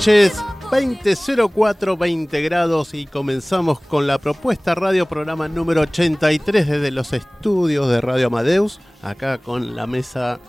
noches. 2004, 20 grados y comenzamos con la propuesta radio programa número 83 desde los estudios de Radio Amadeus, acá con la mesa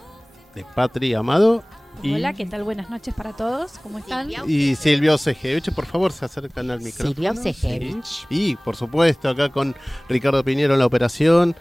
de Patri Amado. Hola, ¿qué tal? Buenas noches para todos, ¿cómo están? Y Silvio Osejevich, por favor, se acercan al micrófono. Silvio Osejevich. Y, por supuesto, acá con Ricardo Piñero en la operación,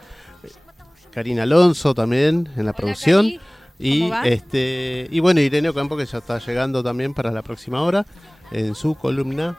Karina Alonso también en la producción. Y este y bueno, Irene Ocampo que ya está llegando también para la próxima hora en su columna.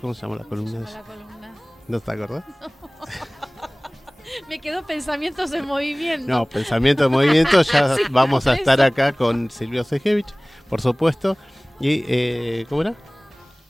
¿Cómo se llama la columna? ¿No te acordás? Me quedó pensamientos en movimiento. No, pensamientos en movimiento. Ya vamos a estar acá con Silvio Sejevich, por supuesto. Y, eh, ¿cómo era?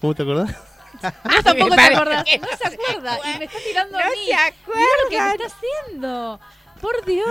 ¿Cómo te acordás? Ah, tampoco te acordás. No se acuerda. Y me está tirando no a mí. se acuerda. lo que me está haciendo. Por Dios,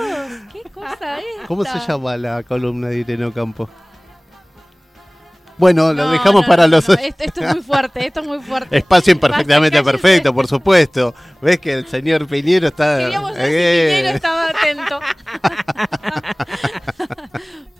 qué cosa es. ¿Cómo se llama la columna de Irene Campo? Bueno, lo dejamos para los. Esto, es muy fuerte, esto es muy fuerte. Espacio imperfectamente perfecto, por supuesto. Ves que el señor Piñero está. Queríamos ver si Piñero estaba atento.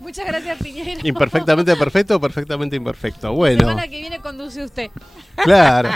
Muchas gracias, Piñero. Imperfectamente perfecto o perfectamente imperfecto. Bueno. La semana que viene conduce usted. Claro.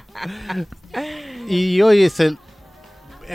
Y hoy es el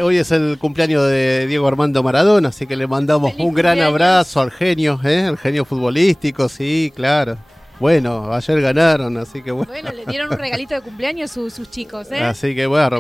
hoy es el cumpleaños de Diego Armando Maradona, así que le mandamos un gran abrazo al genio, ¿eh? al genio futbolístico, sí, claro. Bueno, ayer ganaron, así que bueno. Bueno, le dieron un regalito de cumpleaños sus, sus chicos, ¿eh? Así que bueno,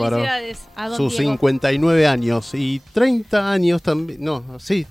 a sus 59 años y 30 años también, no, sí,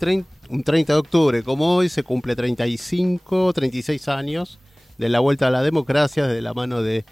un 30 de octubre, como hoy se cumple 35, 36 años de la vuelta a la democracia desde la mano de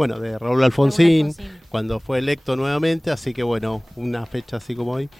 bueno, de Raúl Alfonsín, cuando fue electo nuevamente, así que bueno, una fecha así como hoy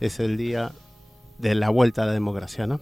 es el día de la vuelta a la democracia, ¿no?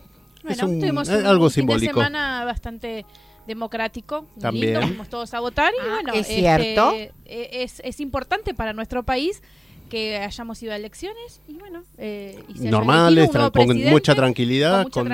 es un, algo simbólico. Fin de semana bastante democrático, También. lindo, todos a votar y ah, bueno, es cierto. Este, e, es, es importante para nuestro país que hayamos ido a elecciones y bueno, eh, normales, con mucha tranquilidad, con,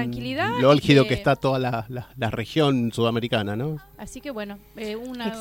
lo álgido que, está toda la, la, región sudamericana, ¿no? Así que bueno, eh, una,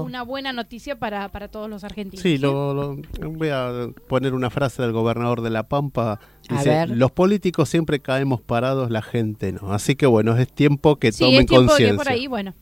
una buena noticia para, para todos los argentinos. Sí, Lo, voy a poner una frase del gobernador de La Pampa. Dice, los políticos siempre caemos parados, la gente no. Así que bueno, es tiempo que tomen conciencia. por ahí, bueno,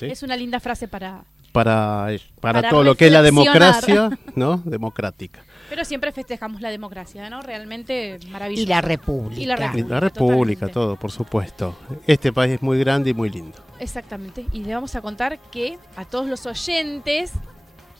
es una linda frase para, para, para, todo lo que es la democracia, ¿no? Democrática. Pero siempre festejamos la democracia, ¿no? Realmente maravilloso. Y la república. Y la república, todo, por supuesto. Este país es muy grande y muy lindo. Exactamente. Y le vamos a contar que a todos los oyentes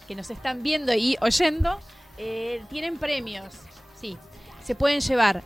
que nos están viendo y oyendo, eh, tienen premios. Sí. Se pueden llevar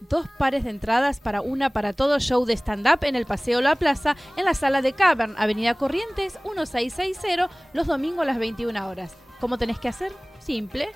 dos pares de entradas para una para todo show de stand-up en el Paseo La Plaza, en la sala de Cavern, Avenida Corrientes 1660, los domingos a las 21 horas. ¿Cómo tenés que hacer? Simple.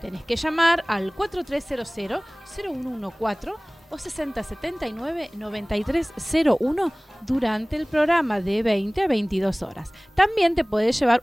Tenés que llamar al 4300-0114 o 6079-9301 durante el programa de 20 a 22 horas. También te puedes llevar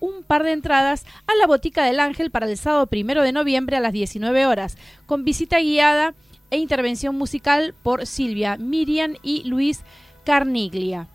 un par de entradas a la Botica del Ángel para el sábado primero de noviembre a las 19 horas, con visita guiada e intervención musical por Silvia, Miriam y Luis Carniglia.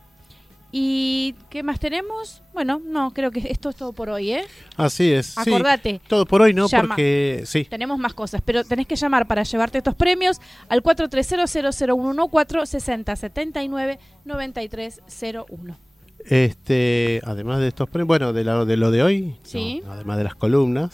¿Y qué más tenemos? Bueno, no, creo que esto es todo por hoy, ¿eh? Así es. sí. Acordate. Todo por hoy no, Llama. porque sí. Tenemos más cosas, pero tenés que llamar para llevarte estos premios al 430-00114 6079-9301. Este, además de estos premios, bueno, de, la- de lo de hoy, Sí. no, además de las columnas,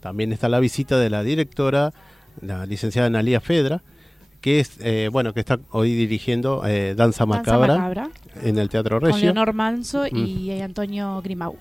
también está la visita de la directora, la licenciada Analia Fedra, que es, eh, bueno, que está hoy dirigiendo eh, Danza, Danza Macabra, en el Teatro con Regio. Leonor Manso y Antonio Grimau.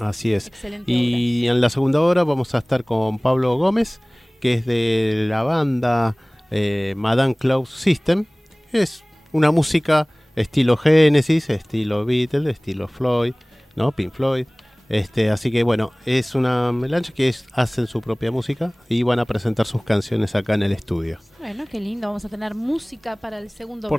Así es. Excelente Y en la segunda hora vamos a estar con Pablo Gómez, que es de la banda eh, Madame Claus System. Es una música estilo Genesis, estilo Beatles, estilo Floyd, ¿no? Pink Floyd. Este, así que bueno, es una melange que es, hacen su propia música y van a presentar sus canciones acá en el estudio. Bueno, qué lindo. Vamos a tener música para el segundo Por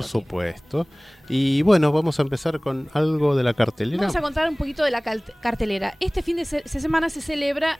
bloque. supuesto. Y bueno, vamos a empezar con algo de la cartelera. Vamos a contar un poquito de la cartelera. Este fin de se- se semana se celebra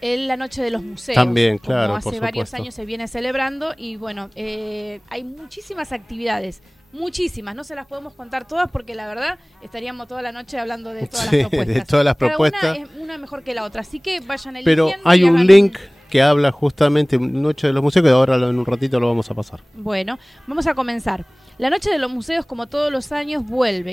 el- la Noche de los Museos. También, como claro, hace por varios años se viene celebrando y bueno, eh, hay muchísimas actividades. Muchísimas, no se las podemos contar todas porque la verdad estaríamos toda la noche hablando de todas Sí, las propuestas. de todas las Cada propuestas. Una es una mejor que la otra, así que vayan Pero eligiendo hay y un link que habla justamente Noche de los Museos que ahora en un ratito lo vamos a pasar. Bueno, vamos a comenzar. La Noche de los Museos, como todos los años, vuelve.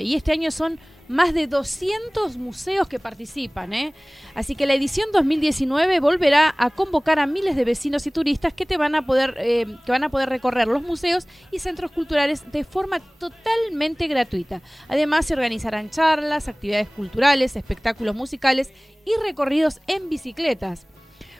Y este año son más de 200 museos que participan. ¿eh? Así que la edición 2019 volverá a convocar a miles de vecinos y turistas que, te van, a poder, eh, que van a poder recorrer los museos y centros culturales de forma totalmente gratuita. Además, se organizarán charlas, actividades culturales, espectáculos musicales y recorridos en bicicletas.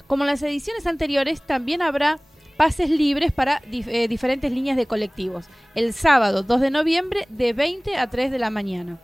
Como en las ediciones anteriores, también habrá pases libres para eh, diferentes líneas de colectivos. El sábado 2 de noviembre de 20 a 3 de la mañana.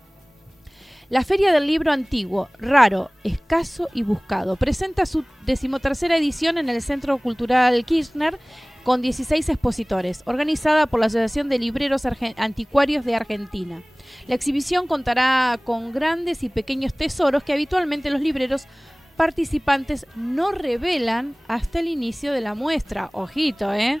La Feria del Libro Antiguo, raro, escaso y buscado, presenta su decimotercera edición en el Centro Cultural Kirchner con 16 expositores, organizada por la Asociación de Libreros Anticuarios de Argentina. La exhibición contará con grandes y pequeños tesoros que habitualmente los libreros participantes no revelan hasta el inicio de la muestra. Ojito, ¿eh?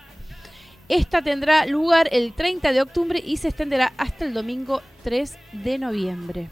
Esta tendrá lugar el 30 de octubre y se extenderá hasta el domingo 3 de noviembre.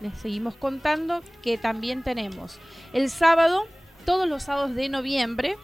Les seguimos contando que también tenemos el sábado, todos los sábados de noviembre,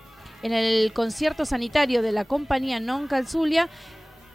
en el concierto sanitario de la compañía Non Calzulia.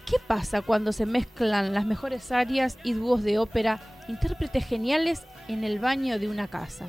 ¿Qué pasa cuando se mezclan las mejores áreas y dúos de ópera, intérpretes geniales en el baño de una casa?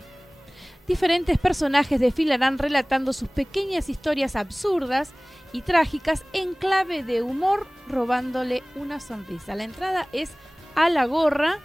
Diferentes personajes desfilarán relatando sus pequeñas historias absurdas y trágicas en clave de humor, robándole una sonrisa. La entrada es a la gorra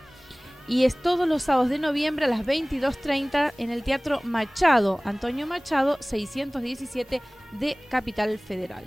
y es todos los sábados de noviembre a las 22.30 en el Teatro Machado, Antonio Machado, 617 de Capital Federal.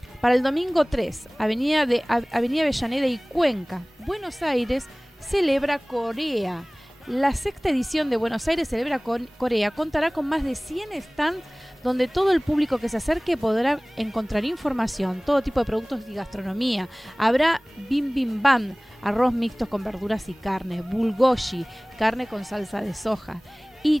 Para el domingo 3, Avenida, de, Av- Avenida Avellaneda y Cuenca, Buenos Aires, celebra Corea. La sexta edición de Buenos Aires Celebra con Corea contará con más de 100 stands donde todo el público que se acerque podrá encontrar información, todo tipo de productos y gastronomía. Habrá bim bim bam, arroz mixto con verduras y carne, bulgogi, carne con salsa de soja y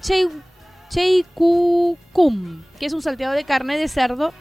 chei, cheikukum, que es un salteado de carne de cerdo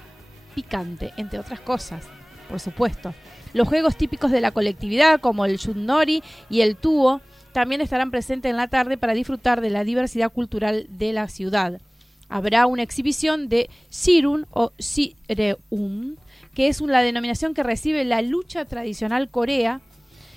picante, entre otras cosas, por supuesto. Los juegos típicos de la colectividad, como el yunori y el tubo, también estarán presentes en la tarde para disfrutar de la diversidad cultural de la ciudad. Habrá una exhibición de Sirun o Sireum, que es la denominación que recibe la lucha tradicional corea,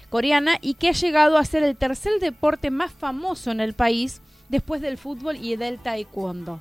coreana y que ha llegado a ser el tercer deporte más famoso en el país después del fútbol y del taekwondo.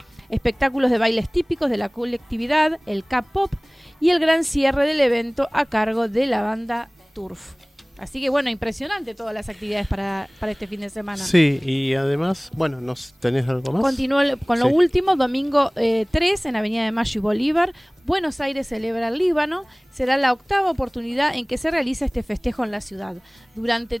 Espectáculos de bailes típicos de la colectividad, el K-pop y el gran cierre del evento a cargo de la banda Turf. Así que bueno, impresionante todas las actividades para, para este fin de semana. Sí, y además, bueno, ¿nos ¿tenés algo más? Continúo con lo Sí. último, domingo eh, 3 en Avenida de Mayo y Bolívar. Buenos Aires celebra el Líbano. Será la octava oportunidad en que se realiza este festejo en la ciudad. Durante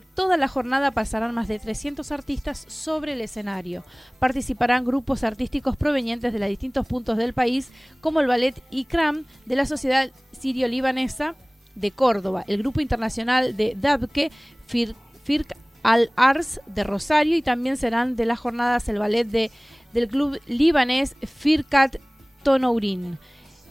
toda la jornada pasarán más de 300 artistas sobre el escenario. Participarán grupos artísticos provenientes de los distintos puntos del país, como el ballet Ikram de la Sociedad Sirio-Libanesa de Córdoba, el grupo internacional de Dabke, Fir- Firk Al-Ars de Rosario y también serán de las jornadas el ballet de, del club libanés Firkat Tonourin,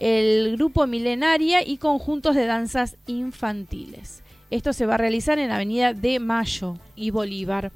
el grupo Milenaria y conjuntos de danzas infantiles. Esto se va a realizar en Avenida de Mayo y Bolívar.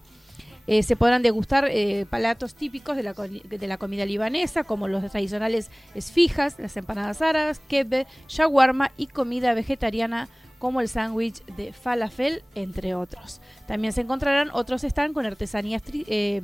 Eh, se podrán degustar eh, palatos típicos de la, de la, comida libanesa, como los tradicionales esfijas, las empanadas árabes, kebbe, shawarma y comida vegetariana como el sándwich de falafel, entre otros. También se encontrarán otros stands con artesanías eh,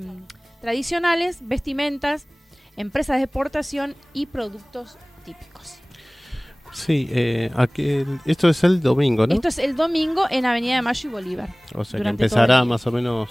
tradicionales, vestimentas, empresas de exportación y productos típicos. Sí, eh, esto es el domingo, ¿no? Esto es el domingo en Avenida de Mayo y Bolívar. O sea que empezará más o menos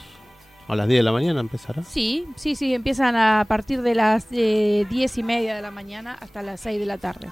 a las 10 de la mañana, empezará. Sí, sí, sí, empiezan a partir de las eh, 10 y media de la mañana hasta las 6 de la tarde.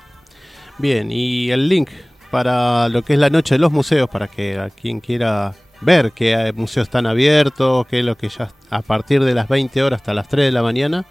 Bien, y el link para lo que es la noche de los museos, para que a quien quiera ver qué museos están abiertos, qué es lo que ya a partir de las 20 horas hasta las 3 de la mañana.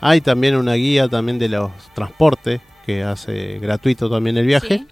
Hay también una guía también de los transportes que hace gratuito también el viaje.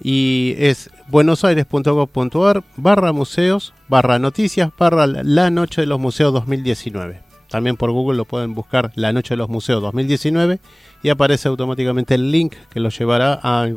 Y es buenosaires.gov.ar barra museos, barra noticias, barra la noche de los museos 2019. También por Google lo pueden buscar la noche de los museos 2019 y aparece automáticamente el link que los llevará a,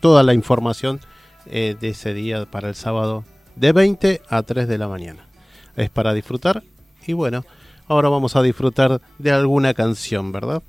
toda la información eh, de ese día para el sábado de 20 a 3 de la mañana. Es para disfrutar y bueno, ahora vamos a disfrutar de alguna canción, ¿verdad?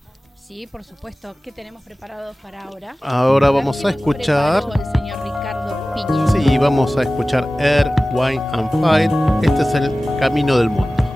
Sí, por supuesto. ¿Qué tenemos preparado para ahora? Ahora vamos a escuchar. El señor Ricardo Piña. Sí, vamos a escuchar Air, Wine and Fire. Este es el camino del mundo.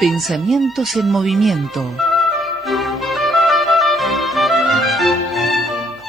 Pensamientos en movimiento.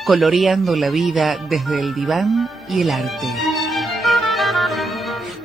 Coloreando la vida desde el diván y el arte.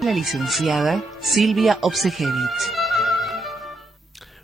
La licenciada Silvia Obsejevich.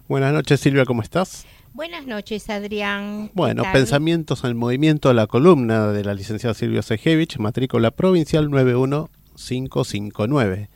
Buenas noches Silvia, ¿cómo estás? Buenas noches, Adrián. ¿Qué Bueno, tal? Pensamientos en Movimiento, la columna de la licenciada Silvia Sejevich, matrícula provincial 91559.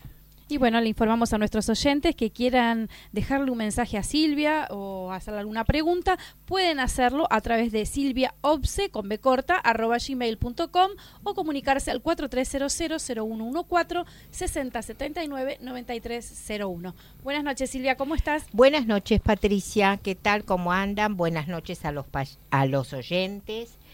Y bueno, le informamos a nuestros oyentes que quieran dejarle un mensaje a Silvia o hacerle alguna pregunta, pueden hacerlo a través de silviaobse con b arroba gmail.com o comunicarse al 4300-0114 6079 9301. Buenas noches Silvia, ¿cómo estás? Buenas noches, Patricia. ¿Qué tal? ¿Cómo andan? Buenas noches a los, a los oyentes.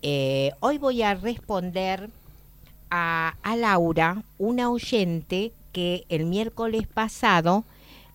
Eh, hoy voy a responder a Laura, una oyente que el miércoles pasado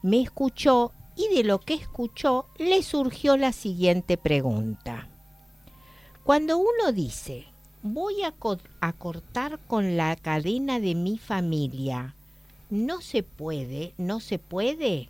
me escuchó y de lo que escuchó le surgió la siguiente pregunta. Cuando uno dice, voy a, co- a cortar con la cadena de mi familia, no se puede, no se puede,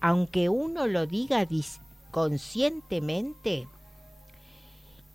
aunque uno lo diga conscientemente.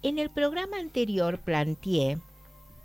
En el programa anterior planteé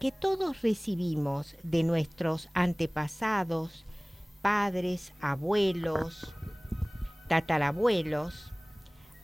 que todos recibimos de nuestros antepasados, padres, abuelos, tatarabuelos,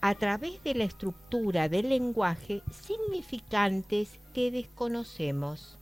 a través de la estructura del lenguaje significantes que desconocemos.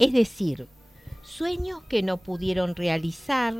Es decir, sueños que no pudieron realizar,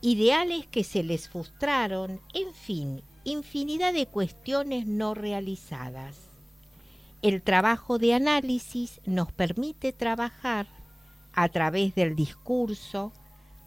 ideales que se les frustraron, en fin, infinidad de cuestiones no realizadas. El trabajo de análisis nos permite trabajar a través del discurso,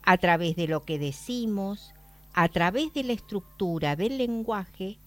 a través de lo que decimos, a través de la estructura del lenguaje,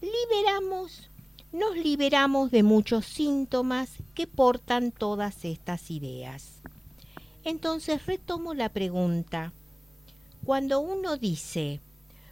liberamos, nos liberamos de muchos síntomas que portan todas estas ideas. Entonces retomo la pregunta. Cuando uno dice,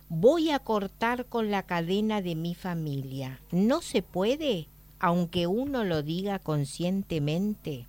voy a cortar con la cadena de mi familia, ¿no se puede, aunque uno lo diga conscientemente?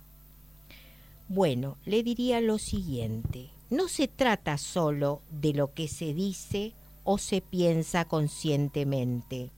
Bueno, le diría lo siguiente. No se trata solo de lo que se dice o se piensa conscientemente.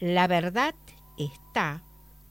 La verdad está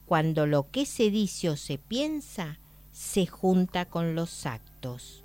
cuando lo que se dice o se piensa se junta con los actos.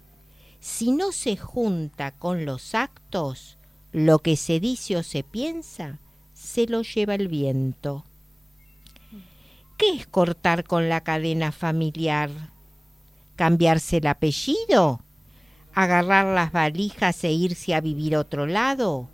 Si no se junta con los actos, lo que se dice o se piensa se lo lleva el viento. ¿Qué es cortar con la cadena familiar? ¿Cambiarse el apellido? ¿Agarrar las valijas e irse a vivir otro lado?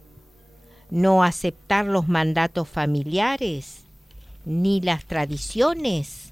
¿No aceptar los mandatos familiares? ¿Ni las tradiciones?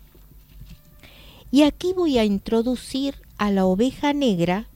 Y aquí voy a introducir a la oveja negra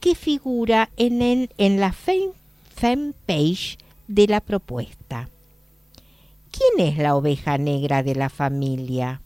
que figura en, el, en la fan- fanpage de la propuesta. ¿Quién es la oveja negra de la familia?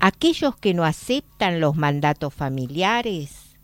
Aquellos que no aceptan los mandatos familiares,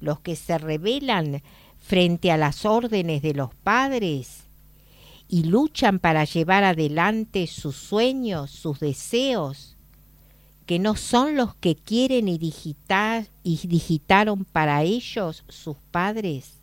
los que se rebelan frente a las órdenes de los padres y luchan para llevar adelante sus sueños, sus deseos, que no son los que quieren y, digitar, y digitaron para ellos sus padres?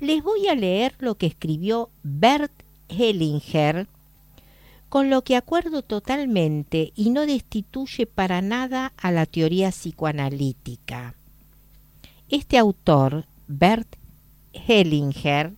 Les voy a leer lo que escribió Bert Hellinger, con lo que acuerdo totalmente y no destituye para nada a la teoría psicoanalítica. Este autor, Bert Hellinger,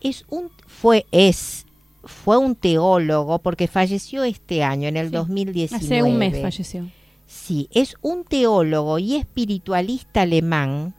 es un, fue, es, fue un teólogo porque falleció este año, en el Sí, 2019. Hace un mes falleció. Sí, es un teólogo y espiritualista alemán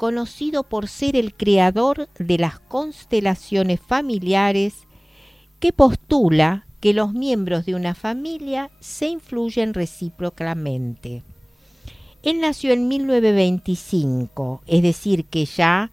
conocido por ser el creador de las constelaciones familiares que postula que los miembros de una familia se influyen recíprocamente. Él nació en 1925, es decir, que ya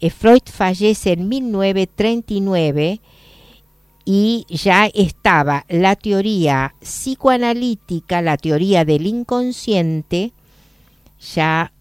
eh, Freud fallece en 1939 y ya estaba la teoría psicoanalítica, la teoría del inconsciente, ya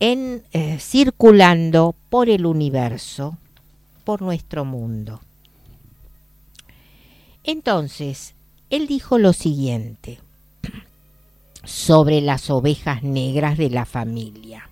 en, eh, circulando por el universo, por nuestro mundo. Entonces, él dijo lo siguiente sobre las ovejas negras de la familia.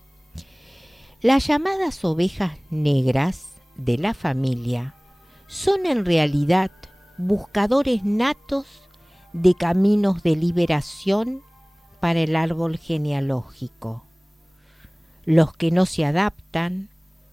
Las llamadas ovejas negras de la familia son en realidad buscadores natos de caminos de liberación para el árbol genealógico. Los que no se adaptan,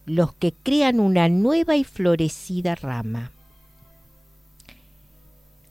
los que crean una nueva y florecida rama.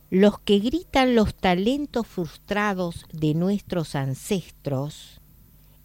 Los que gritan los talentos frustrados de nuestros ancestros,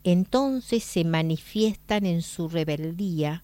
entonces se manifiestan en su rebeldía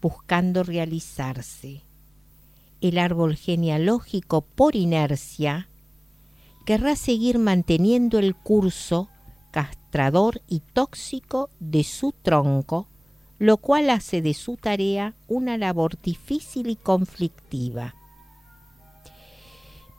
buscando realizarse. El árbol genealógico, por inercia, querrá seguir manteniendo el curso y tóxico de su tronco, lo cual hace de su tarea una labor difícil y conflictiva.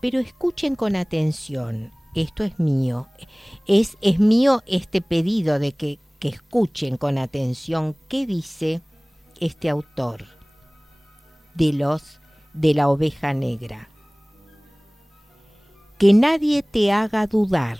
Pero escuchen con atención, esto es mío, es, es mío este pedido de que, que escuchen con atención qué dice este autor de los de la oveja negra. Que nadie te haga dudar.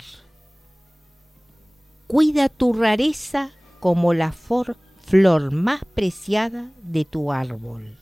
Cuida tu rareza como la flor más preciada de tu árbol.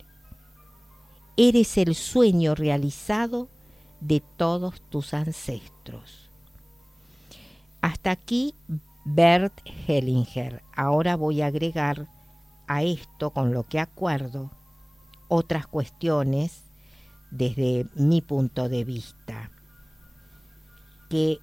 Eres el sueño realizado de todos tus ancestros. Hasta aquí Bert Hellinger. Ahora voy a agregar a esto, con lo que acuerdo, otras cuestiones desde mi punto de vista, que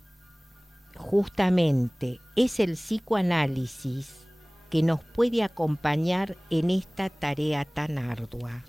justamente es el psicoanálisis que nos puede acompañar en esta tarea tan ardua,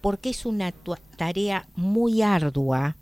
porque es una tarea muy ardua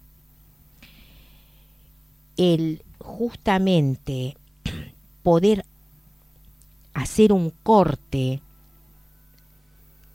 el justamente poder hacer un corte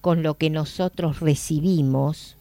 con lo que nosotros recibimos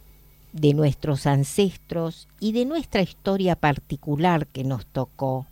de nuestros ancestros y de nuestra historia particular que nos tocó,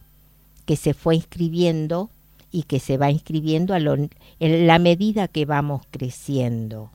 que se fue inscribiendo y que se va inscribiendo a lo- en la medida que vamos creciendo.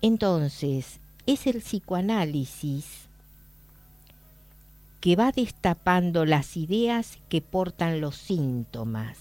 Entonces, es el psicoanálisis que va destapando las ideas que portan los síntomas.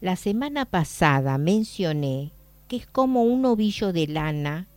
La semana pasada mencioné que es como un ovillo de lana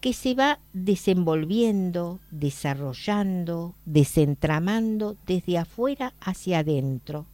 que se va desenvolviendo, desarrollando, desentramando desde afuera hacia adentro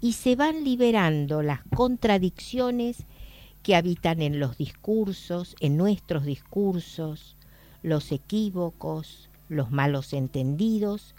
y se van liberando las contradicciones que habitan en los discursos, en nuestros discursos, los equívocos, los malos entendidos,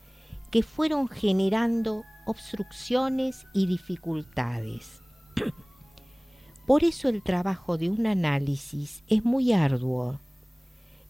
que fueron generando obstrucciones y dificultades. Por eso el trabajo de un análisis es muy arduo,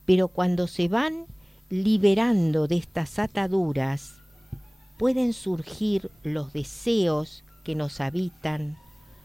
pero cuando se van liberando de estas ataduras, pueden surgir los deseos que nos habitan,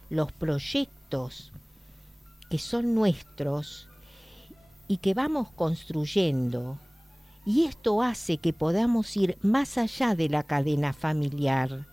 los proyectos que son nuestros y que vamos construyendo. Y esto hace que podamos ir más allá de la cadena familiar,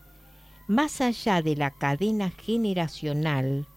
más allá de la cadena generacional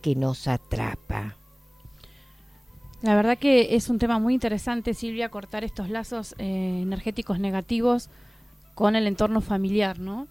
que nos atrapa. La verdad que es un tema muy interesante, Silvia, cortar estos lazos eh, energéticos negativos con el entorno familiar, ¿no?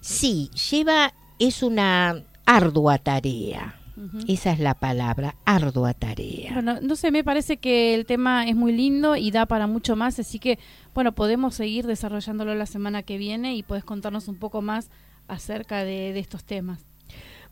Sí, lleva, es una ardua tarea. Esa es la palabra, ardua tarea. Bueno, no sé, me parece que el tema es muy lindo y da para mucho más, así que, bueno, podemos seguir desarrollándolo la semana que viene y puedes contarnos un poco más acerca de, estos temas.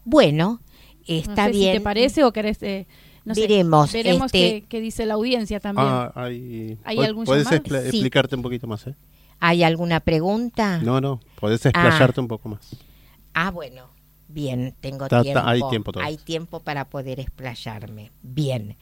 Bueno, está bien. Si ¿Te parece o querés... Eh, veremos. veremos este qué, dice la audiencia también. Ah, hay, algún ¿Puedes explicarte un poquito más? Eh? ¿Hay alguna pregunta? No, no, puedes explayarte ah. un poco más. Ah, bueno. Bien, tengo tiempo. Hay tiempo, hay tiempo para poder explayarme. Bien.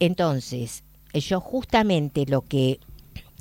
Entonces, yo justamente lo que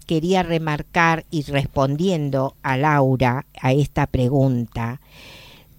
quería remarcar y respondiendo a Laura a esta pregunta,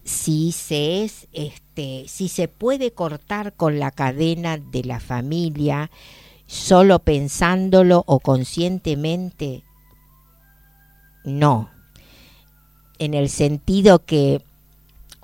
si se es este, si se puede cortar con la cadena de la familia solo pensándolo o conscientemente, no. En el sentido que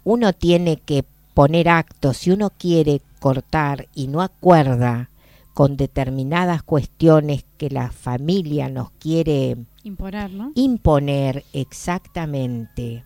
uno tiene que poner actos, si uno quiere cortar y no acuerda con determinadas cuestiones que la familia nos quiere imponer, ¿no? Imponer exactamente.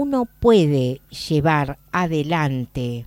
Uno puede llevar adelante,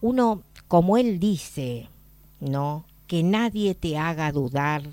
uno, como él dice, ¿no? Que nadie te haga dudar.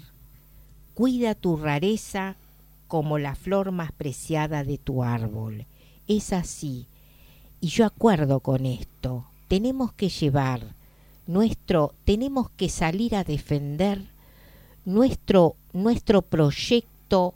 Cuida tu rareza como la flor más preciada de tu árbol. Es así, y yo acuerdo con esto, tenemos que llevar nuestro, tenemos que salir a defender nuestro, nuestro proyecto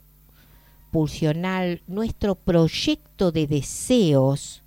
nuestro proyecto de deseos,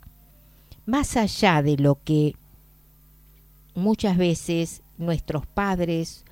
más allá de lo que muchas veces nuestros padres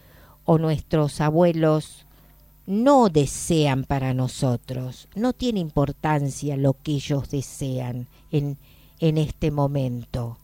o nuestros abuelos no desean para nosotros. No tiene importancia lo que ellos desean en, en este momento,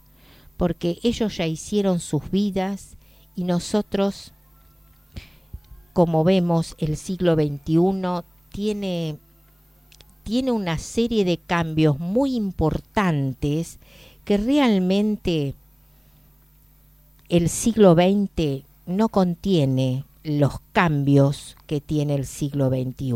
porque ellos ya hicieron sus vidas y nosotros, como vemos, el siglo XXI tiene, tiene una serie de cambios muy importantes que realmente el siglo XX no contiene los cambios que tiene el siglo XXI.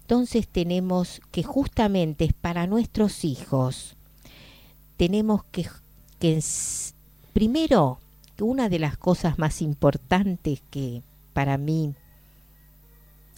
Entonces tenemos que justamente es para nuestros hijos tenemos que, que primero, una de las cosas más importantes que para mí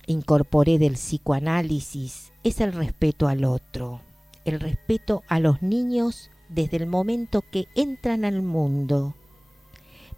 incorporé del psicoanálisis es el respeto al otro, el respeto a los niños desde el momento que entran al mundo.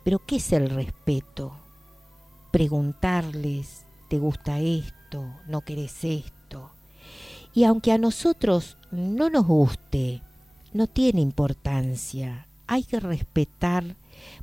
Pero ¿qué es el respeto? Preguntarles, ¿te gusta esto? ¿No querés esto? Y aunque a nosotros no nos guste, no tiene importancia. Hay que respetar.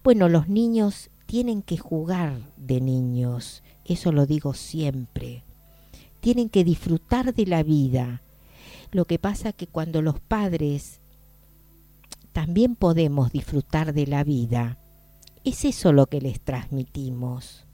Bueno, los niños tienen que jugar de niños, eso lo digo siempre. Tienen que disfrutar de la vida. Lo que pasa que cuando los padres también podemos disfrutar de la vida, es eso lo que les transmitimos.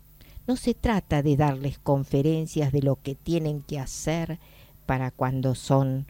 No se trata de darles conferencias de lo que tienen que hacer para cuando son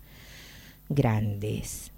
grandes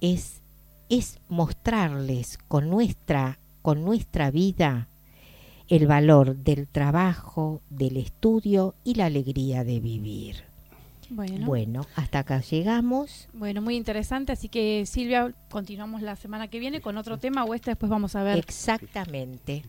es, es mostrarles con nuestra, con nuestra vida el valor del trabajo, del estudio y la alegría de vivir. Bueno. bueno, hasta acá llegamos. Bueno, muy interesante. Así que Silvia, continuamos la semana que viene con otro tema o este después vamos a ver. Exactamente.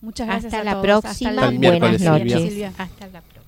Muchas gracias. Hasta la próxima. Buenas noches. Hasta la próxima.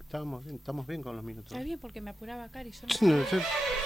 Estamos bien, estamos bien con los minutos. Está bien porque me apuraba y yo no...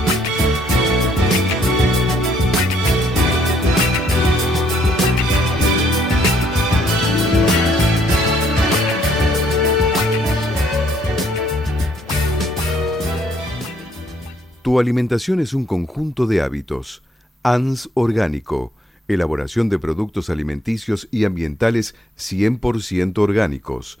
Tu alimentación es un conjunto de hábitos. ANS Orgánico, elaboración de productos alimenticios y ambientales 100% orgánicos,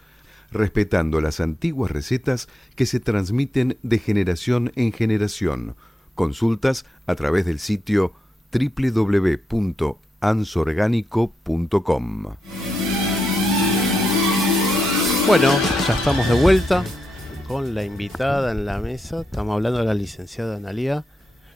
respetando las antiguas recetas que se transmiten de generación en generación. Consultas a través del sitio www.ansorgánico.com. Bueno, ya estamos de vuelta con la invitada en la mesa. Estamos hablando de la licenciada Analia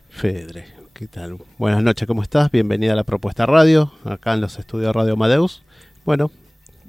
Fedre. ¿Qué tal? Buenas noches, ¿cómo estás? Bienvenida a la propuesta radio, acá en los estudios Radio Amadeus. Bueno.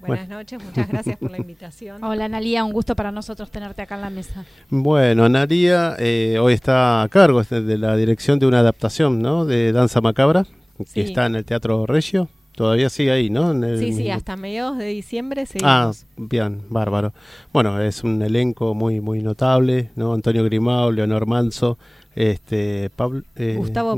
Buenas noches, muchas gracias por la invitación. Hola Analia, un gusto para nosotros tenerte acá en la mesa. Bueno, Analia eh, hoy está a cargo de la dirección de una adaptación ¿no? de Danza Macabra, que está en el Teatro Regio. Todavía sigue ahí, ¿no? sí, sí, hasta mediados de diciembre Ah, bien, bárbaro. Bueno, es un elenco muy muy notable, ¿no? Antonio Grimao, Leonor Manso, este, Pablo, eh, Gustavo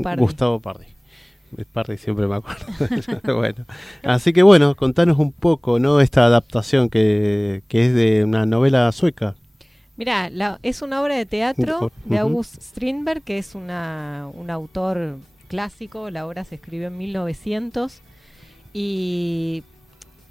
Pardi. Gustavo Pardi. Pardi siempre me acuerdo. bueno, así que bueno, contanos un poco, ¿no? Esta adaptación que, que es de una novela sueca. Mira, es una obra de teatro de August Strindberg, que es una, un autor clásico. La obra se escribió en 1900 y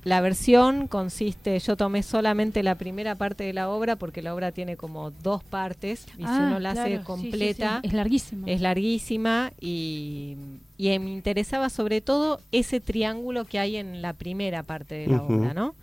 la versión consiste, yo tomé solamente la primera parte de la obra porque la obra tiene como dos partes y si ah, uno la hace completa es larguísima. Es larguísima y, y, me interesaba sobre todo ese triángulo que hay en la primera parte de la obra, ¿no?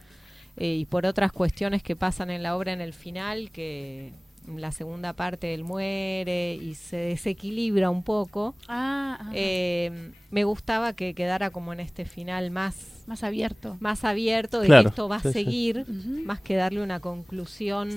Eh, y por otras cuestiones que pasan en la obra en el final que la segunda parte él muere y se desequilibra un poco. Ah, eh, me gustaba que quedara como en este final más más abierto, más abierto de que esto va a seguir, más que darle una conclusión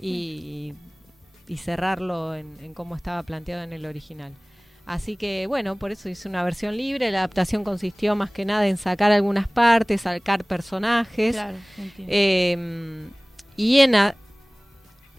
y, y, cerrarlo en, en cómo estaba planteado en el original. Así que bueno, por eso hice una versión libre. La adaptación consistió más que nada en sacar algunas partes, sacar personajes. eh, y en,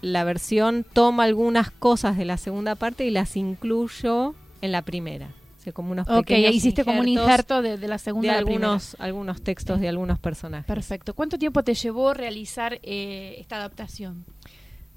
la versión toma algunas cosas de la segunda parte y las incluyo en la primera. O como unos ok, hiciste como un injerto de, la segunda de algunos, algunos textos de algunos personajes. Perfecto. ¿Cuánto tiempo te llevó realizar eh, esta adaptación?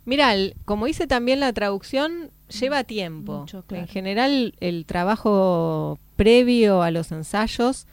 Mira, como hice también la traducción, lleva tiempo. En general, el trabajo previo a los ensayos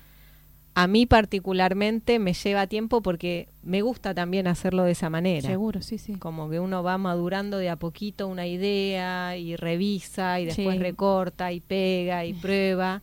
a mí particularmente me lleva tiempo porque me gusta también hacerlo de esa manera. Seguro, sí, sí. Como que uno va madurando de a poquito una idea y revisa y después recorta y pega y prueba.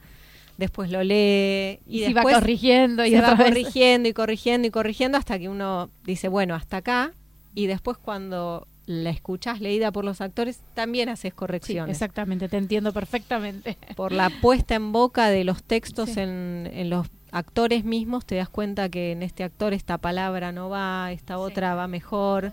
Después lo lee y, después va corrigiendo y va corrigiendo y corrigiendo y corrigiendo hasta que uno dice, bueno, hasta acá. Y después cuando la escuchas leída por los actores, también haces correcciones. exactamente, te entiendo perfectamente. Por la puesta en boca de los textos en, en, los actores mismos te das cuenta que en este actor esta palabra no va, esta otra va mejor.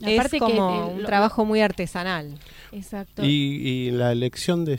es como un trabajo muy artesanal. Exacto. Y, la elección de,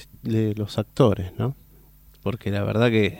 los actores, ¿no? Porque la verdad que...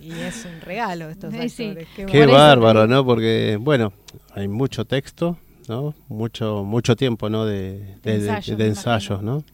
y es un regalo estos actores. Qué, bárbaro, ¿no? Porque, bueno, hay mucho texto, ¿no? Mucho, mucho tiempo, ¿no? De, de ensayos, ¿no?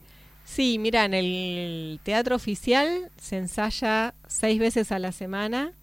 Sí, mira, en el teatro oficial se ensaya seis veces a la semana,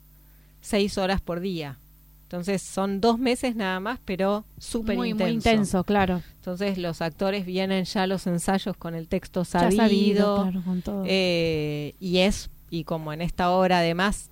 seis horas por día. Entonces son dos meses nada más, pero súper intenso. Muy intenso, claro. Entonces los actores vienen ya a los ensayos con el texto sabido. claro, con todo. Eh, y es, y como en esta obra además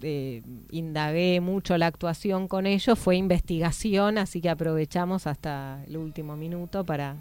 eh, indagué mucho la actuación con ellos, fue investigación, así que aprovechamos hasta el último minuto para,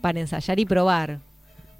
para ensayar y probar.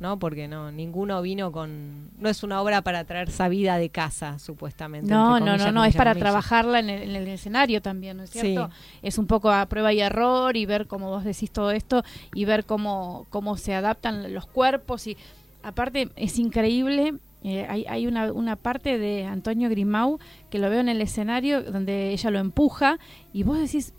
¿No? Porque no, ninguno vino con... No es una obra para traer sabida de casa, supuestamente. No, no, no, no, es para trabajarla en el, escenario también, ¿no es cierto? Es un poco a prueba y error y ver cómo vos decís todo esto y ver cómo, cómo se adaptan los cuerpos y aparte es increíble eh, hay, hay una, una, parte de Antonio Grimau que lo veo en el escenario donde ella lo empuja y vos decís,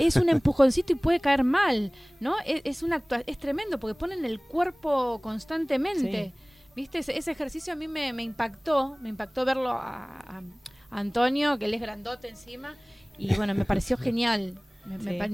es un empujoncito y puede caer mal, ¿no? Es, es, una es tremendo porque ponen el cuerpo constantemente. ¿Viste? Ese, ejercicio a mí me, impactó, me impactó verlo a, Antonio, que él es grandote encima, y bueno, me pareció genial.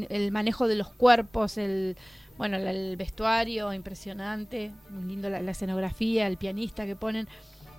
el manejo de los cuerpos, el bueno, el, vestuario impresionante, muy lindo la, escenografía, el pianista que ponen.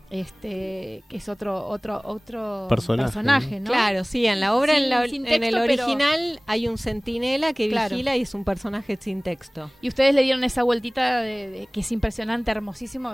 Este que es otro otro otro personaje, ¿no? Claro, sí, en la obra en, el original hay un centinela que vigila y es un personaje sin texto. Y ustedes le dieron esa vueltita de, que es impresionante, hermosísimo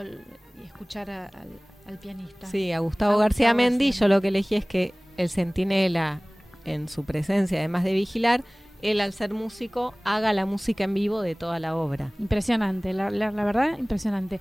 escuchar al, pianista. Sí, a Gustavo García Mendy, yo lo que elegí es que el centinela en su presencia, además de vigilar, él al ser músico haga la música en vivo de toda la obra. Impresionante, la, la verdad, impresionante.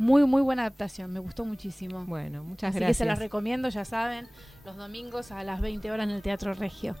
Muy, muy buena adaptación, me gustó muchísimo. Bueno, muchas Así gracias. que se las recomiendo, ya saben, los domingos a las 20 horas en el Teatro Regio.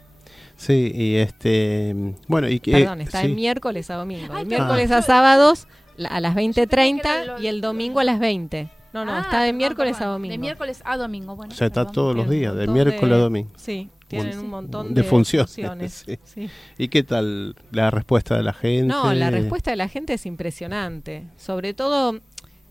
Sí, y este. Bueno, y que. Perdón, está de miércoles a domingo. el miércoles a sábados a las 20.30 y el domingo a las 20. No, no, ah, está de miércoles a domingo. De miércoles a domingo, bueno. O sea, está todos los días, de miércoles a domingo. Sí, tienen un montón de, funciones. ¿Y qué tal la respuesta de la gente? No, la respuesta de la gente es impresionante. Sobre todo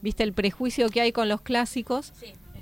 viste el prejuicio que hay con los clásicos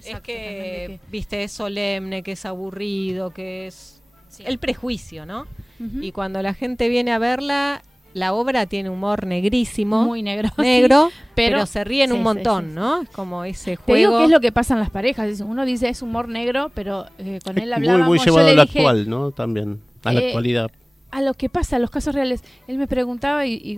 es que, viste es solemne que es aburrido que es el prejuicio no y cuando la gente viene a verla la obra tiene humor negrísimo muy negro negro pero, se ríen un montón no es como ese juego te digo qué es lo que pasa en las parejas uno dice es humor negro pero eh, con él hablábamos muy, muy llevado a lo actual no también a la eh, actualidad. a lo que pasa, a los casos reales. Él me preguntaba y,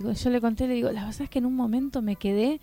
yo le conté, le digo, la verdad es que en un momento me quedé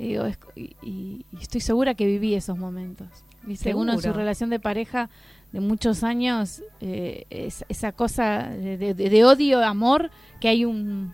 y, estoy segura que viví esos momentos. ¿Viste? Uno en su relación de pareja de muchos años, eh, esa cosa de, odio, amor, que hay un,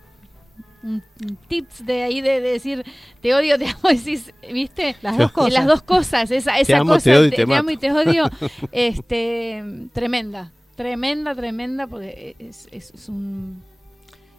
tips de ahí de, decir te odio, te amo, decís, ¿viste? Las dos cosas. Las dos cosas, esa, esa cosa, te, odio y te, amo y te odio, este, tremenda, tremenda, tremenda, porque es, es un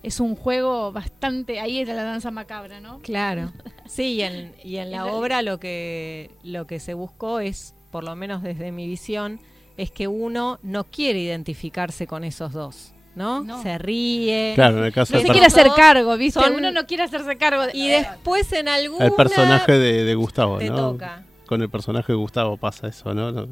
es un juego bastante ahí es la danza macabra, ¿no? Claro. Sí, y en, y en la obra lo que lo que se buscó es, por lo menos desde mi visión, es que uno no quiere identificarse con esos dos. ¿no? Se ríe. Claro, en el caso no se quiere hacer cargo, ¿viste? Uno no quiere hacerse cargo. Y después en algún El personaje de, Gustavo, ¿no? Con el personaje de Gustavo pasa eso, ¿no?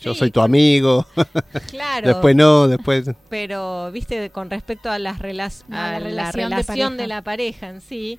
Yo soy tu amigo. Claro. después no, después. Pero, viste, con respecto a, las la, relación, de, la pareja en sí,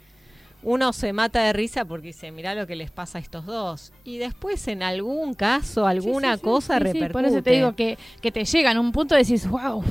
uno se mata de risa porque dice, mira lo que les pasa a estos dos. Y después, en algún caso, alguna cosa repercute. por eso te digo que, que te llegan a un punto y decís, wow,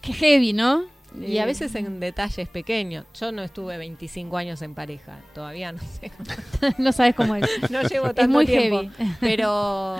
qué heavy, ¿no? Y a veces en detalles pequeños. Yo no estuve 25 años en pareja, todavía no sé. no sabes cómo es. No llevo tanto es muy tiempo. Heavy. Pero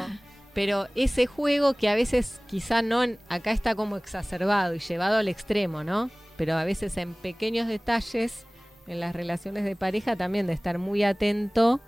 pero ese juego que a veces quizá no, acá está como exacerbado y llevado al extremo, ¿no? Pero a veces en pequeños detalles, en las relaciones de pareja, también de estar muy atento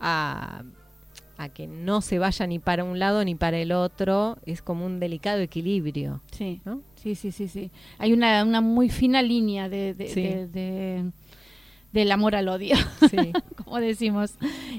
a, a que no se vaya ni para un lado ni para el otro, es como un delicado equilibrio. Sí, ¿no? sí, sí, sí, sí. Hay una, una muy fina línea de, de, del amor al odio, sí. como decimos.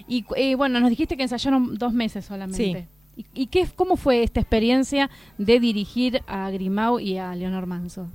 Y, y, bueno, nos dijiste que ensayaron dos meses solamente. Sí. ¿Y, qué, cómo fue esta experiencia de dirigir a Grimau y a Leonor Manso?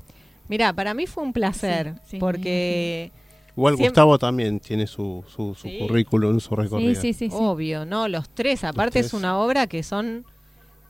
Mira, para mí fue un placer, porque... Igual Gustavo también tiene su, su, su currículum, su recorrido. Sí, sí, sí, Obvio, ¿no? Los tres, aparte es una obra que son,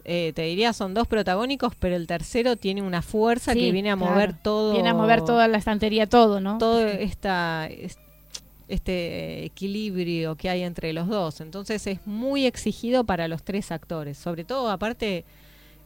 eh, te diría, son dos protagónicos, pero el tercero tiene una fuerza que viene a mover todo. Viene a mover toda la estantería, todo, ¿no? Todo esta, este equilibrio que hay entre los dos. Entonces es muy exigido para los tres actores. Sobre todo, aparte,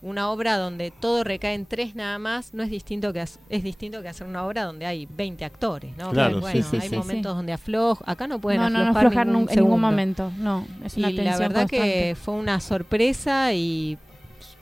una obra donde todo recae en tres nada más, no es distinto que es distinto que hacer una obra donde hay 20 actores, ¿no? Claro, bueno, hay momentos donde afloja, acá no pueden aflojar, en ningún momento, no, es una y la verdad que fue una sorpresa y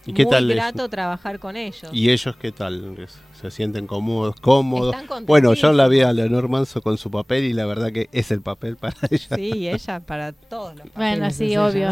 ¿Y qué muy grato trabajar con ellos. ¿Y ellos qué tal? ¿Se sienten cómodos? cómodos? Bueno, yo la vi a Leonor Manso con su papel y la verdad que es el papel para ella. Sí, ella para todos los papeles. Bueno, sí, obvio.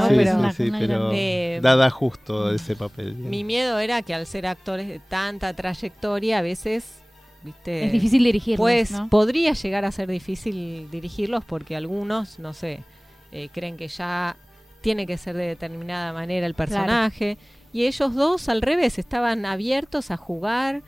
pero, eh, dada justo ese papel. Mi miedo era que al ser actores de tanta trayectoria, a veces... ¿viste? Es difícil dirigirlos, Pues podría llegar a ser difícil dirigirlos porque algunos, no sé, eh, creen que ya tiene que ser de determinada manera el personaje y ellos dos al revés estaban abiertos a jugar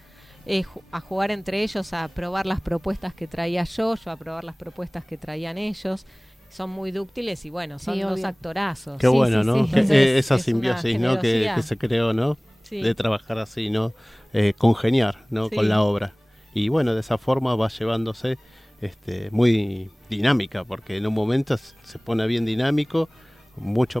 eh, a jugar entre ellos a probar las propuestas que traía yo yo a probar las propuestas que traían ellos. Son muy dúctiles y bueno son dos actorazos. Qué bueno no esa simbiosis no que, se creó no de trabajar así no eh, congeniar no con la obra. Y bueno de esa forma va llevándose este muy dinámica porque en un momento se pone bien dinámico mucho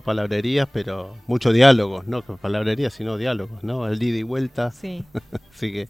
palabrerías, pero mucho diálogos, no palabrerías, sino diálogos, ¿no? El ida y vuelta. Sí. Así que,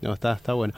no, está, está bueno.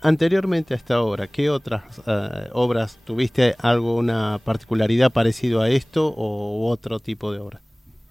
Anteriormente a esta obra, ¿qué otras eh, obras tuviste alguna particularidad parecido a esto o otro tipo de obra?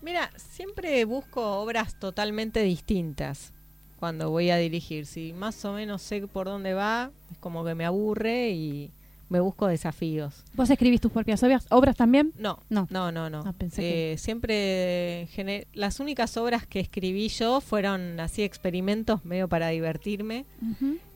Mira, siempre busco obras totalmente distintas cuando voy a dirigir. Si más o menos sé por dónde va, es como que me aburre y me busco desafíos. ¿Vos escribís tus propias obras, también? No, no, no, no. no. Ah, eh, siempre las únicas obras que escribí yo fueron así experimentos medio para divertirme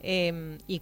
em, y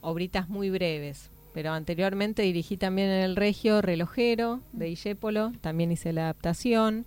obritas muy breves. Pero anteriormente dirigí también en el Regio Relojero de Illépolo, también hice la adaptación.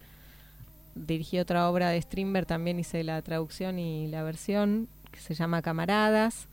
Dirigí otra obra de Strindberg, también hice la traducción y la versión, que se llama Camaradas.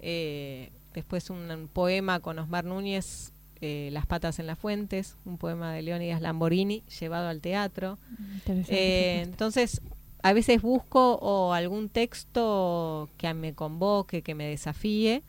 Eh, después un, poema con Osmar Núñez, eh, Las patas en las fuentes, un poema de Leonidas Lamborini llevado al teatro. Eh, entonces, a veces busco o algún texto que me convoque, que me desafíe,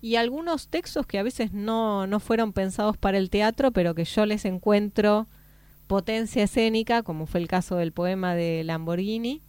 y algunos textos que a veces no, no fueron pensados para el teatro, pero que yo les encuentro potencia escénica, como fue el caso del poema de Lamborghini,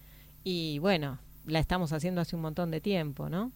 y bueno, la estamos haciendo hace un montón de tiempo, ¿no?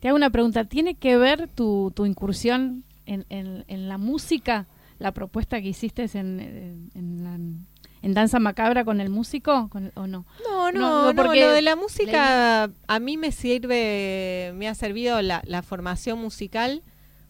Te hago una pregunta, ¿tiene que ver tu, tu incursión en, en, la música, la propuesta que hiciste en, en, Danza Macabra con el músico o no? No, no, no, porque lo de la música a mí me sirve, me ha servido la, la formación musical,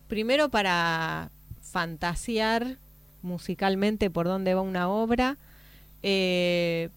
primero para fantasear musicalmente por dónde va una obra, eh,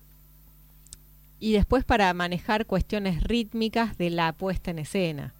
y después para manejar cuestiones rítmicas de la puesta en escena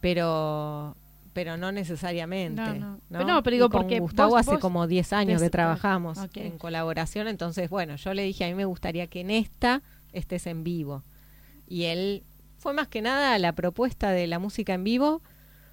pero pero no necesariamente. No, no. pero digo porque Gustavo hace como 10 años que trabajamos en colaboración, entonces bueno, yo le dije a mí me gustaría que en esta estés en vivo. Y él fue más que nada la propuesta de la música en vivo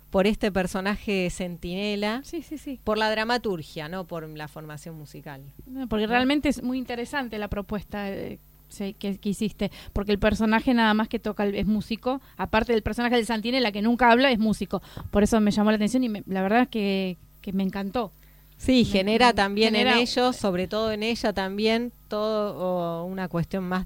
por este personaje centinela, sí, sí, sí. por la dramaturgia, no por la formación musical. Porque realmente es muy interesante la propuesta. Eh, que, hiciste, porque el personaje nada más que toca es músico, aparte del personaje del Santine, la que nunca habla es músico. Por eso me llamó la atención y la verdad es que, que me encantó. Sí, genera también en ellos, sobre todo en ella también, todo una cuestión más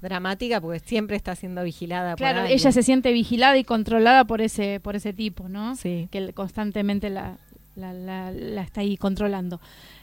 dramática porque siempre está siendo vigilada. Claro, ella se siente vigilada y controlada por ese por ese tipo, ¿no? Sí. Que constantemente la, la, la está ahí controlando.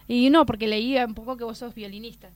Y no, porque leía un poco que vos sos violinista.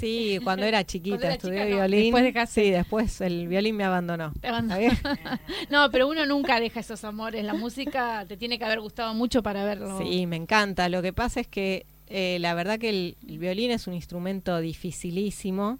Sí, cuando era chiquita estudié violín. después Sí, después el violín me abandonó. no, pero uno nunca deja esos amores. La música te tiene que haber gustado mucho para verlo. Sí, me encanta. Lo que pasa es que eh, la verdad que el, violín es un instrumento dificilísimo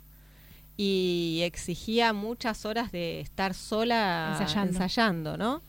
y exigía muchas horas de estar sola ensayando, ensayando ¿no?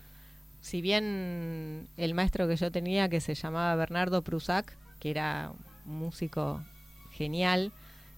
Si bien el maestro que yo tenía, que se llamaba Bernardo Prusac, que era un músico genial,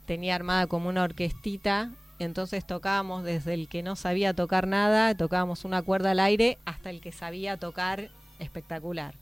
tenía armada como una orquestita, entonces tocábamos desde el que no sabía tocar nada, tocábamos una cuerda al aire, hasta el que sabía tocar espectacular.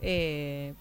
Eh,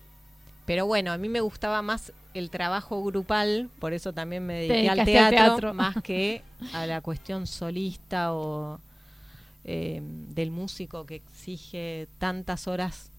pero bueno, a mí me gustaba más el trabajo grupal, por eso también me dediqué al teatro, más que a la cuestión solista o eh, del músico que exige tantas horas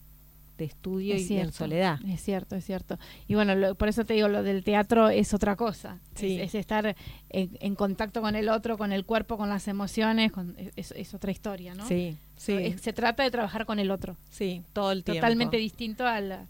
de estudio y en soledad. Es cierto, es cierto. Y bueno, por eso te digo, lo del teatro es otra cosa. Es, estar en, contacto con el otro, con el cuerpo, con las emociones, con, es, otra historia, ¿no? Sí, sí. se trata de trabajar con el otro. Sí, todo el tiempo. Totalmente distinto a la...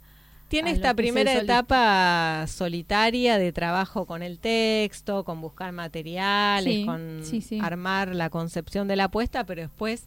Tiene esta primera etapa solitaria de trabajo con el texto, con buscar materiales, con armar la concepción de la apuesta, pero después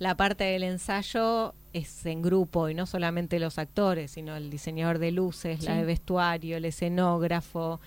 la parte del ensayo es en grupo y no solamente los actores, sino el diseñador de luces, la de vestuario, el escenógrafo,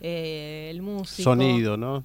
eh, el músico. Sonido, ¿no?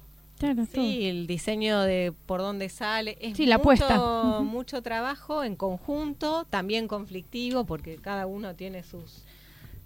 sí, el diseño de por dónde sale. Es sí, la puesta. mucho trabajo en conjunto, también conflictivo, porque cada uno tiene sus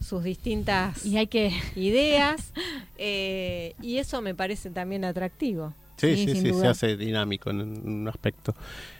sus distintas y hay que... ideas eh, y eso me parece también atractivo. Sí, sí, sí, se hace dinámico en un aspecto.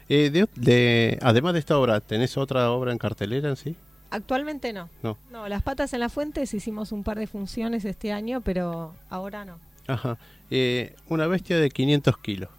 Eh, de, además de esta obra, ¿tenés otra obra en cartelera en sí? Actualmente no. No. No, Las Patas en las Fuentes hicimos un par de funciones este año, pero ahora no. Ajá. Eh, una bestia de 500 kilos.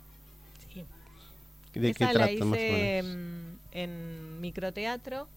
Sí. ¿De qué trata la hice más o menos? en microteatro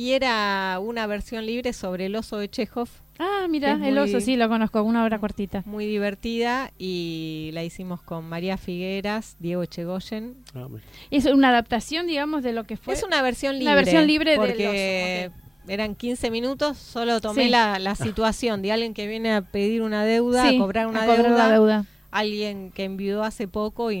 Y era una versión libre sobre el oso de Chekhov. Ah, mira, el oso, sí, lo conozco, una obra cortita. Muy divertida y la hicimos con María Figueras, Diego Echegoyen. Ah, es una adaptación, digamos, de lo que fue. Es una versión libre. Una versión libre porque eran 15 minutos, solo tomé la, situación de alguien que viene a pedir una deuda, a cobrar una deuda, alguien que enviudó hace poco y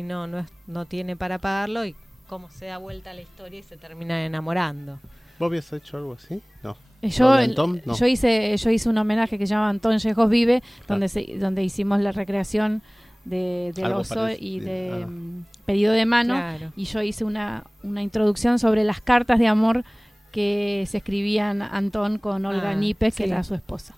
no, no, no tiene para pagarlo y cómo se da vuelta la historia y se termina enamorando. ¿Vos habías hecho algo así? No. Yo, yo hice yo hice un homenaje que se llama Antón Yejos Vive, donde donde hicimos la recreación de, del oso y de mm, pedido de mano. Y yo hice una, una introducción sobre las cartas de amor que se escribían Antón con Olga ah, que era su esposa.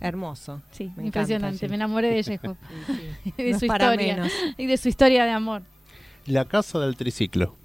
Hermoso. Sí, impresionante. Me enamoré de Yejos. de su historia. Y de su historia de amor. La casa del triciclo.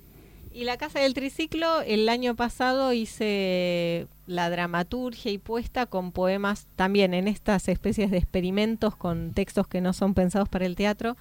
Y la Casa del Triciclo, el año pasado hice la dramaturgia y puesta con poemas también en estas especies de experimentos con textos que no son pensados para el teatro,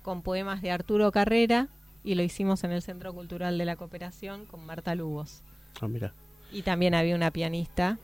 con poemas de Arturo Carrera y lo hicimos en el Centro Cultural de la Cooperación con Marta Lubos. Ah, mira. Y también había una pianista.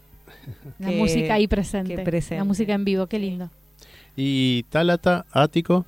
la música ahí presente, presente. La música en vivo, qué lindo. ¿Y Tálata, Ático,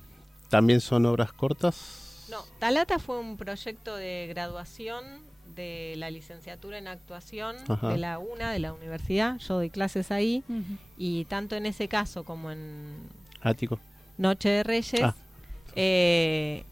también son obras cortas? No, Talata fue un proyecto de graduación de la licenciatura en actuación de la UNA, de la universidad. Yo doy clases ahí y tanto en ese caso como en Ático. Noche de Reyes, ah. eh,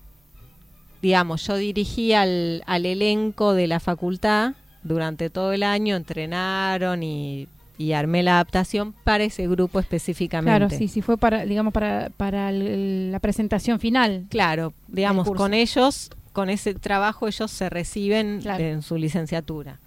digamos, yo dirigí al, al elenco de la facultad durante todo el año, entrenaron y y armé la adaptación para ese grupo específicamente. Claro, sí, sí fue para, digamos, para, para la presentación final. Claro, digamos, con ellos, con ese trabajo ellos se reciben en su licenciatura.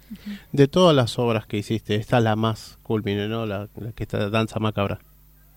De todas las obras que hiciste, esta es la más culmine, ¿no? La, que está Danza Macabra.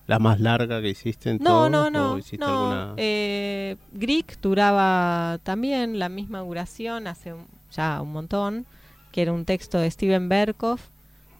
La más larga que hiciste en no, No, no, no. Eh, Greek duraba también la misma duración hace ya un montón, que era un texto de Steven Berkoff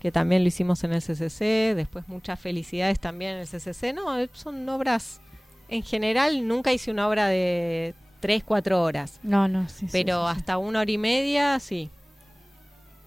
que también lo hicimos en el CCC, después muchas felicidades también en el CCC. No, son obras, en general nunca hice una obra de tres, cuatro horas. No, no, sí. Pero hasta una hora y media, sí.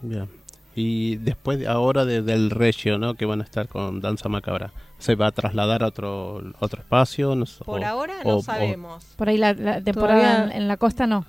Bien. Y después, ahora del Regio, ¿no? Que van a estar con Danza Macabra. ¿Se va a trasladar a otro, otro espacio? Por ahora no sabemos. por ahí la, temporada en la costa no.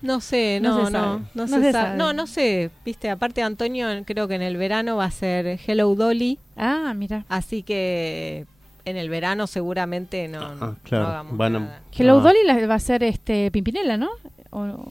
No sé, no, no, no, no, sé no, no sé, viste, aparte Antonio, creo que en el verano va a ser Hello Dolly. Ah, mira. Así que en el verano seguramente no, ah, hagamos nada. Hello Dolly va a ser este Pimpinela, ¿no? ¿O,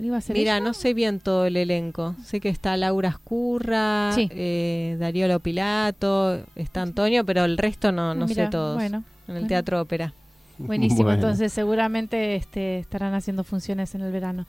iba a ser Mira, no sé bien todo el elenco. Sé que está Laura Escurra, eh, Darío Lopilato, está Antonio, pero el resto no, no sé todos. Bueno, en el Teatro Ópera. Buenísimo, entonces seguramente este, estarán haciendo funciones en el verano.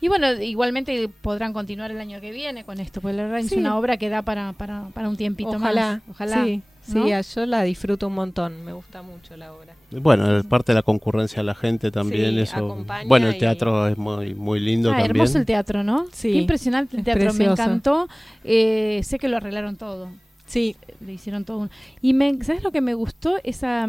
Y bueno, igualmente podrán continuar el año que viene con esto, porque la verdad es una obra que da para, para, para un tiempito Ojalá. más. Ojalá. Sí, sí, yo la disfruto un montón, me gusta mucho la obra. Bueno, parte de la concurrencia a la gente también, eso. Bueno, el teatro es muy muy lindo ah, Hermoso el teatro, ¿no? Sí. Qué impresionante el teatro, me encantó. Eh, sé que lo arreglaron todo. Sí. Le hicieron todo un... Y me, ¿sabes lo que me gustó? Esa,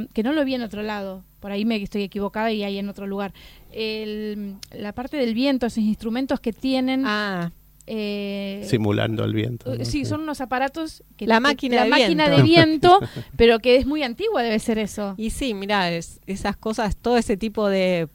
que no lo vi en otro lado por ahí me estoy equivocada y hay en otro lugar. la parte del viento, esos instrumentos que tienen. Ah. Eh, Simulando el viento. Uh, sí, son unos aparatos que la máquina, de, máquina viento. de viento, pero que es muy antigua debe ser eso. Y sí, mira, esas cosas, todo ese tipo de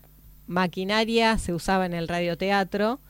maquinaria se usaba en el radioteatro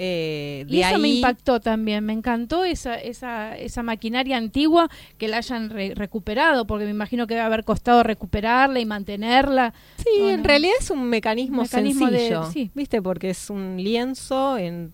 eh, y eso me impactó también, me encantó esa, esa, esa maquinaria antigua que la hayan recuperado, porque me imagino que debe haber costado recuperarla y mantenerla. Sí, en realidad es un mecanismo, sencillo, ¿viste? Porque es un lienzo en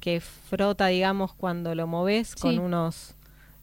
que frota, digamos, cuando lo moves con unos...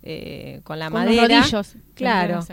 Eh, con la madera. claro.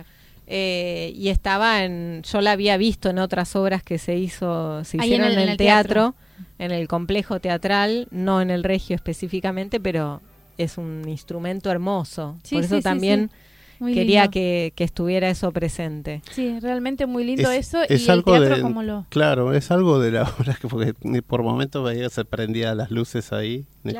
Eh, y estaba en, yo la había visto en otras obras que se hizo, se hicieron en, el, teatro en el complejo teatral, no en el regio específicamente, pero es un instrumento hermoso. Por eso también quería que, estuviera eso presente. Sí, realmente muy lindo eso. Es y algo el teatro como lo... Claro, es algo de la obra que porque por momentos veía se prendían las luces ahí en el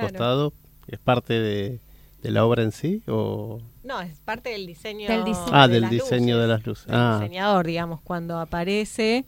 costado. ¿Es parte de, la obra en sí o...? No, es parte del diseño, del diseño ah, del diseño de las luces. El ah. diseñador, digamos, cuando aparece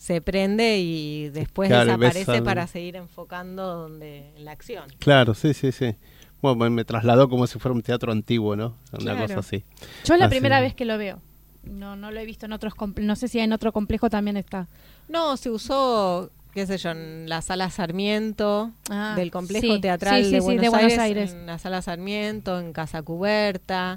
se prende y después desaparece para seguir enfocando donde en la acción. Claro, sí, sí, sí. bueno, me trasladó como si fuera un teatro antiguo, ¿no? Una cosa así. Yo es la primera vez que lo veo. No, no lo he visto en otros no sé si en otro complejo también está. No, se usó qué sé yo, en la sala Sarmiento ah, del complejo teatral de, Buenos, Aires, en la sala Sarmiento, en Casa Cubierta.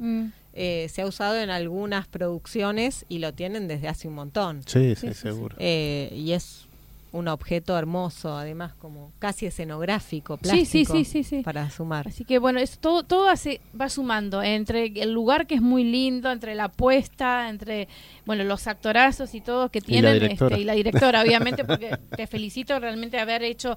Mm. Eh, se ha usado en algunas producciones y lo tienen desde hace un montón. Sí, sí, seguro. Eh, y es un objeto hermoso, además como casi escenográfico, plástico, sí, sí, sí, para sumar. Así que bueno, es todo, todo hace, va sumando entre el lugar que es muy lindo, entre la puesta, entre bueno los actorazos y todo que tienen, y la directora, este, y la directora obviamente, porque te felicito realmente haber hecho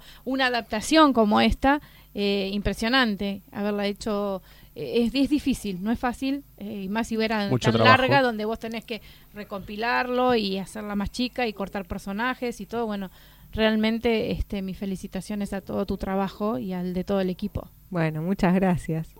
una adaptación como esta, eh, impresionante, haberla hecho es, es, difícil, no es fácil, eh, y más si hubiera tan larga, donde vos tenés que recompilarlo y hacerla más chica y cortar personajes y todo. Bueno, realmente este, mis felicitaciones a todo tu trabajo y al de todo el equipo. Bueno, muchas gracias.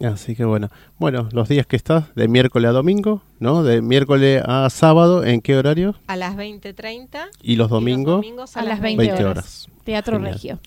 Así que bueno, bueno, los días que estás, de miércoles a domingo, ¿no? De miércoles a sábado, ¿en qué horario? A las 20.30. ¿Y los domingos? a, las 20, horas. Teatro Regio.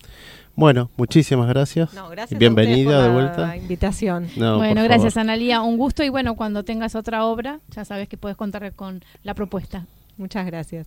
Bueno, muchísimas gracias. No, gracias Bienvenida de vuelta. La invitación. bueno, gracias Analía, un gusto y bueno, cuando tengas otra obra, ya sabes que puedes contar con la propuesta. Muchas gracias.